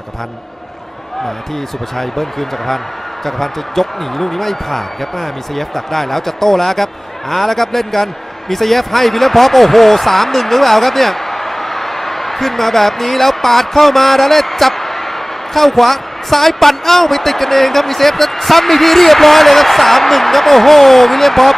จักรพันธ์มาที่สุภชัยเบิ้ลคืนจักรพันธ์จักรพันธ์จะยกหนีลูกนี้ไม่ผ่านครับอ่ามีเซเยฟดักได้แล้วจะโต้แล้วครับเอาแล้วครับเล่นกันมีเซเยฟให้วิลเลมพอปโอ้โหสามหนึ่งหรือเปล่าครับเนี่ยขึ้นมาแบบนี้แล้วปาดเข้ามาดาเล่จับเข้าขวาซ้ายปั่นเอ้าไปติดกันเองครับมีเซฟแล้วซ้ำอีกทีเรียบร้อยเลยครับสามหนึ่งครับโอ้โหวิลเลียมพอป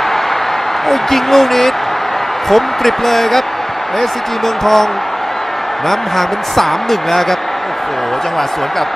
โอ้ยิงลูกนี้คมกริบเลยครับเอสซีจีเมืองทอง นำห่างเป็น 3-1 แล้วครับ โอ้โห จังหวะสวนกับ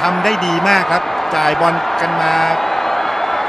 ทำได้ดีมากครับ จ่ายบอลกันมา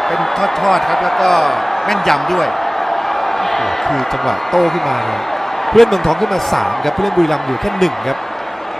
เป็นทอดๆครับ แล้วก็แม่นยำด้วย โอ้โห คือจังหวะโต้ขึ้นมาเนี่ยผู้เล่นเมืองทองขึ้นมา 3 ครับผู้เล่นบุรีรัมย์อยู่แค่ 1 ครับ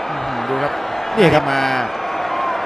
อื้อหือดูครับนี่ครับให้มา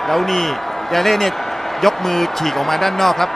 แล้วนี่ยาเล่เนี่ยยกมือฉีกออกมาด้านนอกครับ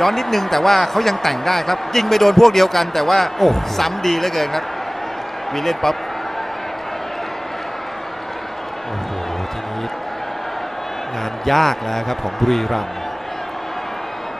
ย้อนนิดนึงแต่ว่าเขายังแต่งได้ครับ ยิงไปโดนพวกเดียวกัน แต่ว่าโอ้โห ซ้ำดีเหลือเกินครับ วิลเลนป๊อป โอ้โหทีนี้งานยากแล้วครับของบุรีรัมย์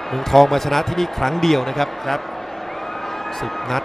เมืองทองมาชนะที่นี่ครั้งเดียวนะครับครับ10นัด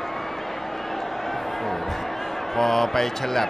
โอ้โหพอไปฉลับ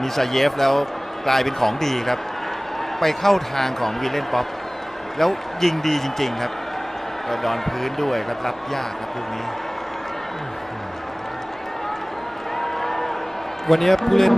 มิซาเยฟแล้วกลายเป็นของดีครับ ไปเข้าทางของวิลเลนป๊อปแล้วยิงดีจริง ๆ ครับกระดอนพื้นด้วยครับรับยากครับลูกนี้ วันนี้ผู้เล่น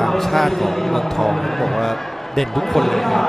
ต่างชาติของเมืองทองบอกว่าเด่นทุกคนเลยครับ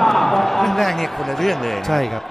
เรื่องแรกเนี่ยคนละเรื่องเลยนะ ใช่ครับ